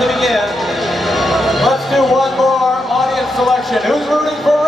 to begin. Let's do one more audience selection. Who's rooting for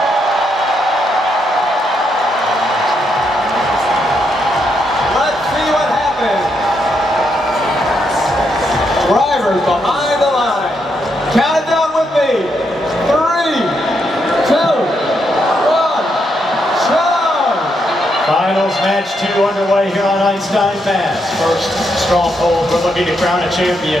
Finals match two underway here on Einstein Pass. First stronghold, we're looking to crown a champion.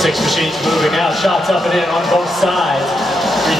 Six machines moving out, shots up and in on both sides.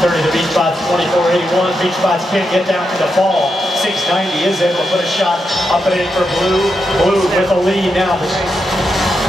330 to Beach Bots, 2481. Beach Bots can't get down to the fall. 690 is able to put a shot up and in for Blue. Blue with a lead now. The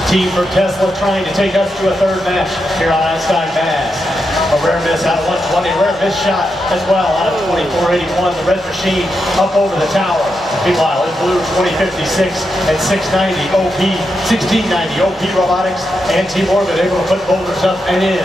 team from Tesla trying to take us to a third match here on Einstein Pass. Rare miss out of 120, rare miss shot as well out of 2481. The red machine up over the tower. Meanwhile, in blue 2056 and 690 OP, 1690 OP Robotics and Team Orbit able to put boulders up and in.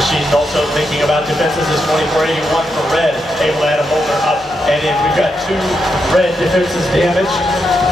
Machine's also thinking about defenses as 2481 for red, able to add a boulder up and in. We've got two red defenses damaged.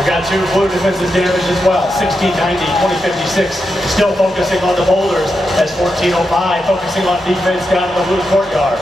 We've got two blue defenses damaged as well. 1690, 2056, still focusing on the boulders as 1405, focusing on defense down in the blue courtyard.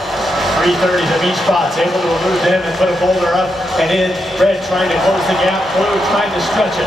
330s of each spots, able to elude them and put a boulder up and in. Red trying to close the gap, blue trying to stretch it.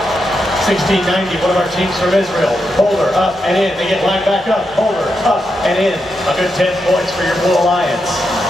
1690, one of our teams from Israel. Boulder up and in. They get lined back up. Boulder up and in. A good 10 points for your Blue Alliance.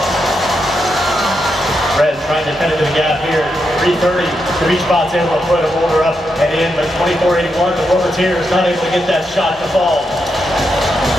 Red trying to cut into the gap here. 330. The Beach Bots able to put a boulder up and in, but 2481, the Roboteer is not able to get that shot to fall.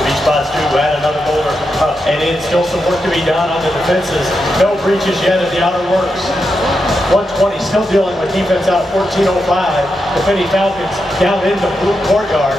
The Beach Bots do add another boulder up and in. Still some work to be done on the defenses. No breaches yet of the outer works. 120 still dealing with defense out 1405. The Finney Falcons down in the blue courtyard.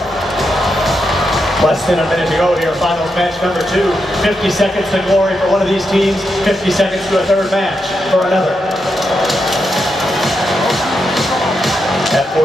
Less than a minute to go here, finals match number two. 50 seconds to glory for one of these teams, 50 seconds to a third match for another.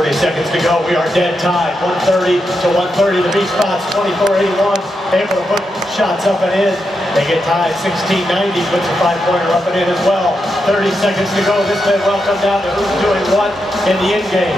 At 40 seconds to go, we are dead tied. 130 to 130, the Beach Bots, 24-81, able to put shots up and in. They get tied, 16-90, puts a five-pointer up and in as well. 30 seconds to go, this may well come down to who's doing what in the end game.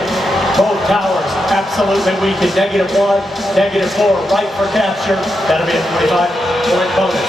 Both towers absolutely weak at negative one, negative four, right for capture. That'll be a 25-point bonus.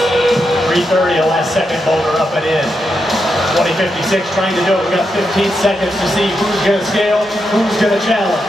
330, a last second boulder up and in. 2056 trying to do it. We've got 15 seconds to see who's going to scale, who's going to challenge.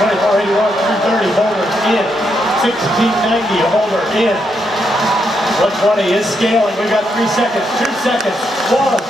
2481, 330, boulder in. 1690, a boulder in. 120 is scaling. We've got three seconds, two seconds, one.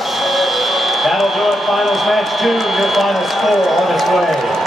That'll do it. Finals match two. Your final score on its way.